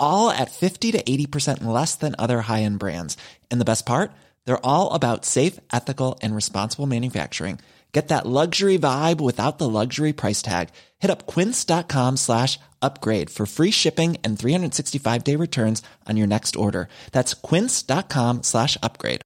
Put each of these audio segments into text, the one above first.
all at 50 to 80% less than other high-end brands. And the best part? They're all about safe, ethical and responsible manufacturing. Get that luxury vibe without the luxury price tag. Hit up quince.com slash upgrade for free shipping and 365 day returns on your next order. That's quince.com slash upgrade.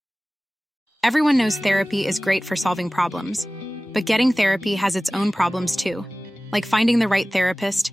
Everyone knows therapy is great for solving problems, but getting therapy has its own problems too, like finding the right therapist,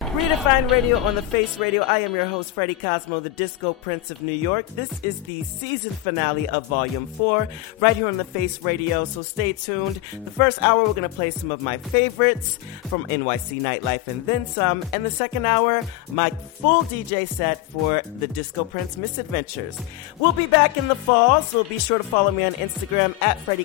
Redefine Radio on the Face Radio. I am your host, Freddie Cosmo, the Disco Prince of New York. This is the season finale of Volume 4, right here on the Face Radio, so stay tuned. The first hour, we're going to play some of my favorites from NYC Nightlife and then some. And the second hour, my full DJ set for the Disco Prince Misadventures. We'll be back in the fall, so be sure to follow me on Instagram at Freddie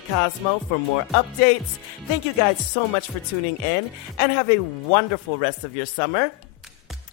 Cosmo for more updates. Thank you guys so much for tuning in, and have a wonderful rest of your summer.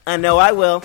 I know I will.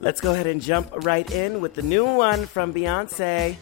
Let's go ahead and jump right in with the new one from Beyonce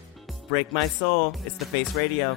Break My Soul. It's the Face Radio.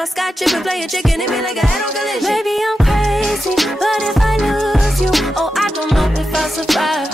my sky chip and play a chicken. It be like a head on collision. Maybe I'm crazy, but if I lose you, oh, I don't know if I'll survive.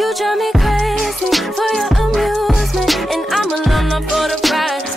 You drive me crazy for your amusement, and I'm alone up for the ride.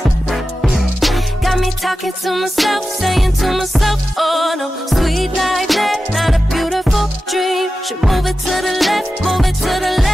Got me talking to myself, saying to myself, oh no, sweet like that, not a beautiful dream. Should move it to the left, move it to the left.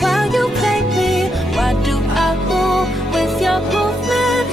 while you me. Why do I move with your movement?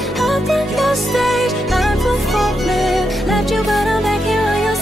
Your stage, I'm. Left you, but I'm back here on your.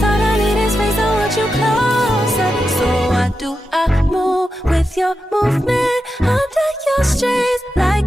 Thought I needed space, I want you closer. So why do I move with your movement? Under your strings, like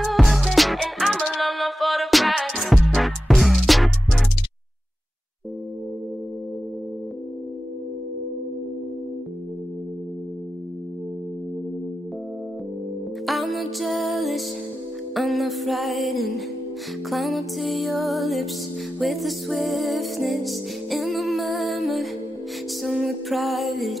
with the swiftness in the murmur, somewhere private.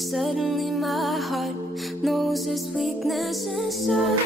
Suddenly, my heart knows its weakness inside.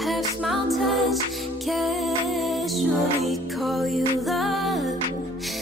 Half smile touch, casually call you love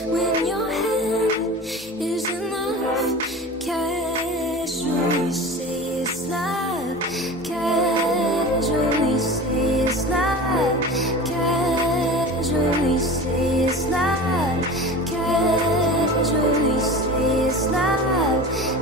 when your hand is enough.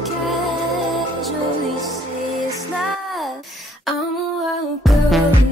casually say it's love. I'm a wild girl.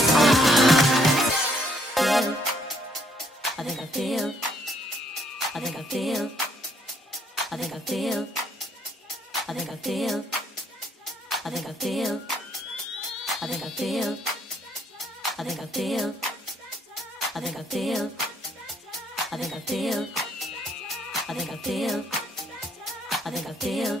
I think I feel.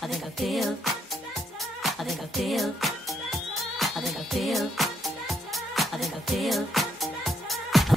I think I feel. I think I feel. I think I feel. I think I feel. I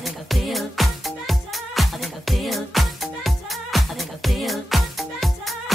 think I feel. I think I feel. I think I feel.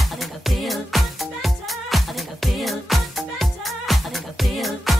I think I feel. I think I feel. I think I feel.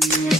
Yeah.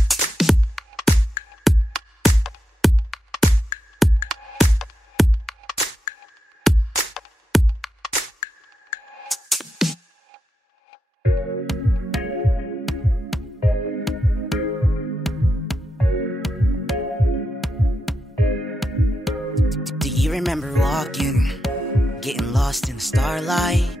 Lost in the starlight?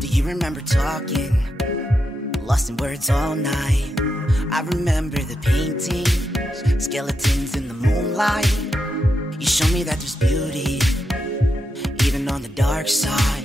Do you remember talking, lost in words all night? I remember the paintings, skeletons in the moonlight. You show me that there's beauty, even on the dark side.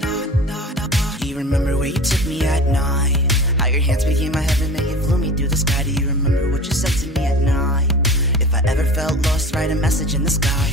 Do you remember where you took me at night? How your hands became my heaven and you flew me through the sky. Do you remember what you said to me at night? If I ever felt lost, write a message in the sky.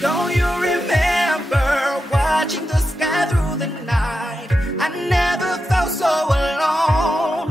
Don't you remember watching the sky through the night? I never felt so alone.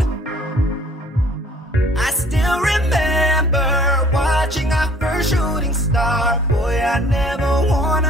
I still remember watching our first shooting star. Boy, I never wanna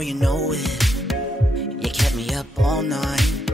before you know it, you kept me up all night.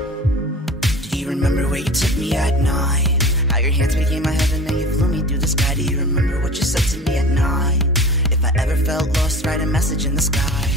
Do you remember where you took me at night? How your hands became my heaven and you flew me through the sky. Do you remember what you said to me at night? If I ever felt lost, write a message in the sky.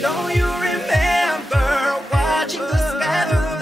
Don't you remember watching the sky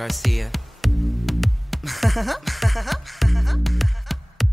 Garcia.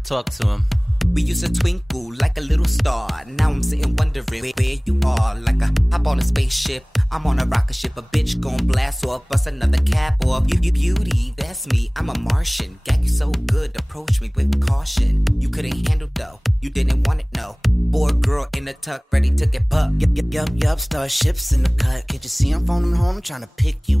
Talk to him. We used to twinkle like a little star. Now I'm sitting wondering where, you are. Like a hop on a spaceship. I'm on a rocket ship. A bitch gon' blast off. Bust another cap off. You, you beauty, that's me. I'm a Martian. Gag you so good. Approach me with caution. You couldn't handle though. You didn't want it, no. Boy, girl in the tuck, ready to get bucked. Yup, yup, yup, yup, starships in the cut. Can't you see I'm phoning home? Trying to pick you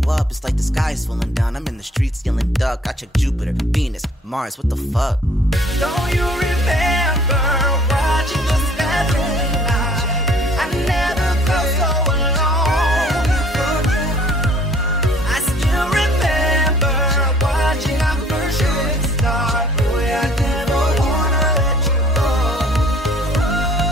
up. It's like the sky's falling down. I'm in the streets yelling duck. I check Jupiter, Venus, Mars. What the fuck? Don't you remember watching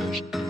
Ooh,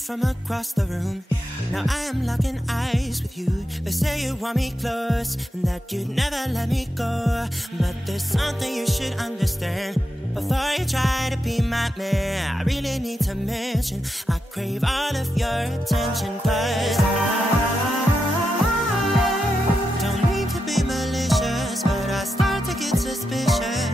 from across the room. Now I am locking eyes with you. They say you want me close and that you'd never let me go. But there's something you should understand. Before you try to be my man, I really need to mention I crave all of your attention. Cause I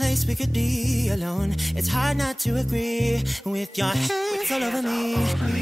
place we could be alone. It's hard not to agree with your hands all over me.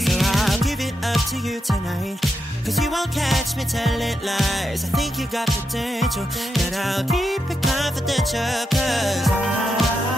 So I'll give it up to you tonight. Cause you won't catch me telling lies. I think you got potential, but I'll keep it confidential. Cause I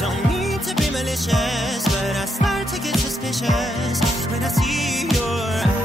don't mean to be malicious, but I start to get suspicious when I see your eyes.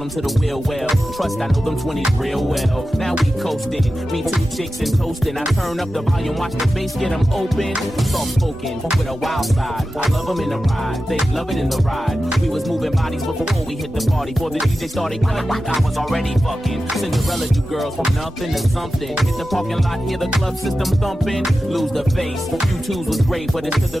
Problem to the will. Well, trust, I know them 20s real well. Now we coasting. Me two chicks and toasting. I turn up the volume, watch the bass get them open. Soft spoken with a wild side. I love them in the ride. They love it in the ride. We was moving bodies before we hit the party. Before the DJ started cutting, I was already fucking. Cinderella, you girls from nothing to something. Hit the parking lot, hear the club system thumping. Lose the face. You twos was great, but it's to the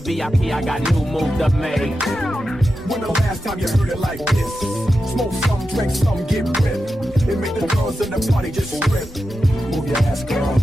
VIP. I got new move to make. Time you heard it like this? Smoke some, drink some, get ripped. It make the girls in the party just strip. Move your ass, girl.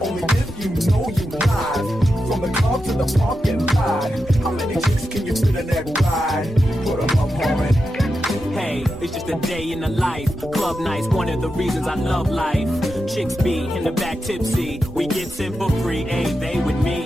Only if you know you live. From the club to the park and ride. How many chicks can you fit in that ride? Put 'em up, homie. Hey, it's just a day in the life. Club nights, one of the reasons I love life. Chicks be in the back tipsy. We get in for free, hey, they with me.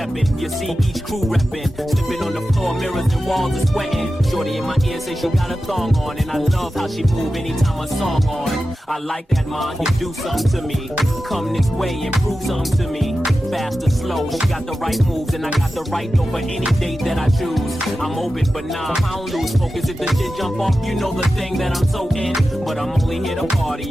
Stepping, you see each crew repping. Slipping on the floor, mirrors and walls are sweating. Shorty in my ear say she got a thong on. And I love how she move anytime a song on. I like that, man, you do something to me. Come this way and prove something to me. Fast or slow, she got the right moves. And I got the right over any date that I choose. I'm open, but nah, I don't lose focus if the shit jump off. You know the thing that I'm so in. But I'm only here to party,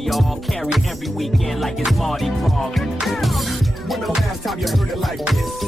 y'all. Carry every weekend like it's Mardi Gras. Time you heard it like this?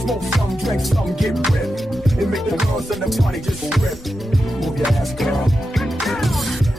Smoke some, drink some, get ripped. It make the girls in the party just strip. Move your ass, girl.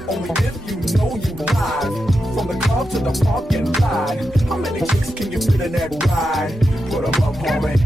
Only if you know you live. From the club to the parking and ride. How many chicks can you fit in that ride? Put 'em up, homie.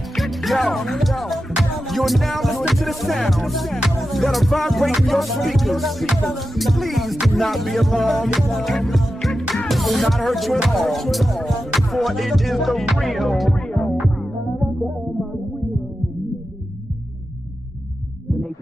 Yo, you're now listening to the sounds that are vibrating your speakers. Please do not be alarmed. It will not hurt you at all, for it is the real.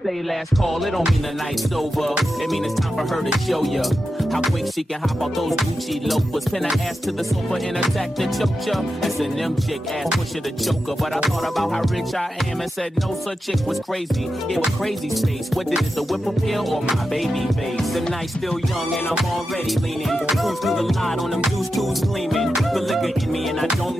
Say last call, it don't mean the night's over. It mean it's time for her to show ya how quick she can hop out those Gucci loafers. Pin her ass to the sofa and attack the chocha. That's an M chick, ass pusher the joker. But I thought about how rich I am and said no such chick was crazy. It was crazy space. What did it, the whip appeal or my baby face? The night's still young and I'm already leaning. Cruise through the light on them juice tools gleaming. The liquor in me and I don't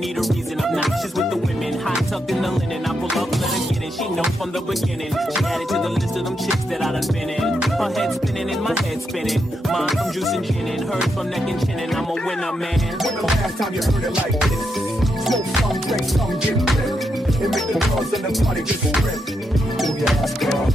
need a reason. Obnoxious with the women, hot tucked in the linen. I pull up, let her get it. She know from the beginning. She added to the list of them chicks that I done been in. Her head spinning and my head spinning. Mine from juice and gin and hers from neck and chin and I'm a winner, man. When the last time you heard it like this? Smoke some, drink some, get ripped. It make the girls in the party just strip. Move your ass, girl.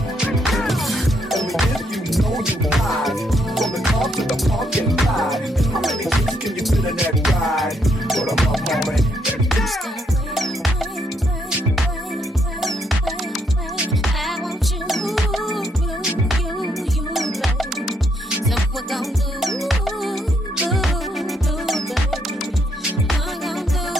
Only if you know you live. From the club to the park and ride. How many chicks can you fit in that ride? Put 'em up, homie.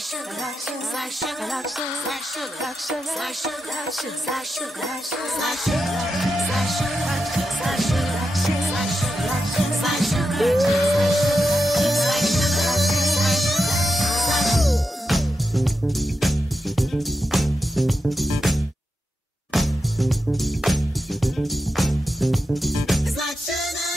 sugar, slice sugar, slice sugar, slice sugar, slice sugar, slice sugar, slice sugar, slice sugar.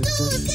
Do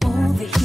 I'm over here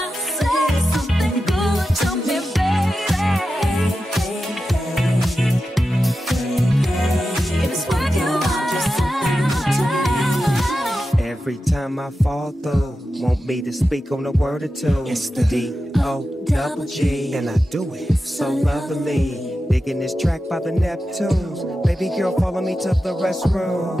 my father. Want me to speak on a word or two. It's the D O double G. And I do it so lovely. Digging this track by the Neptunes. Baby girl, follow me to the restroom.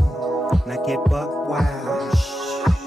Now get buck wild.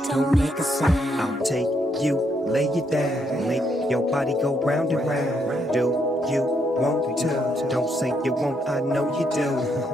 Don't make a sound. I'll take you, lay you down. Make your body go round and round. Do you won't, I know you do.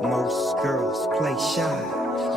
Most girls play shy.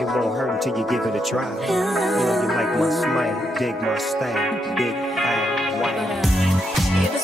It won't hurt until you give it a try. You know you like my smile, dig my style, big, bang, wow.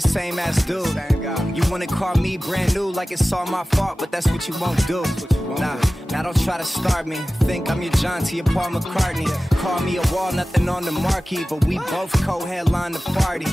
The same ass dude. You wanna call me brand new like it's all my fault, but that's what you won't do. Nah, now don't try to start me. Think I'm your John to your Paul McCartney. Call me a wall, nothing on the marquee, but we both co-headline the party.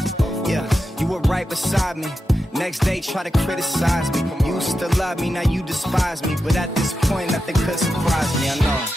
Yeah, you were right beside me. Next day, try to criticize me. You used to love me, now you despise me. But at this point, nothing could surprise me. I know.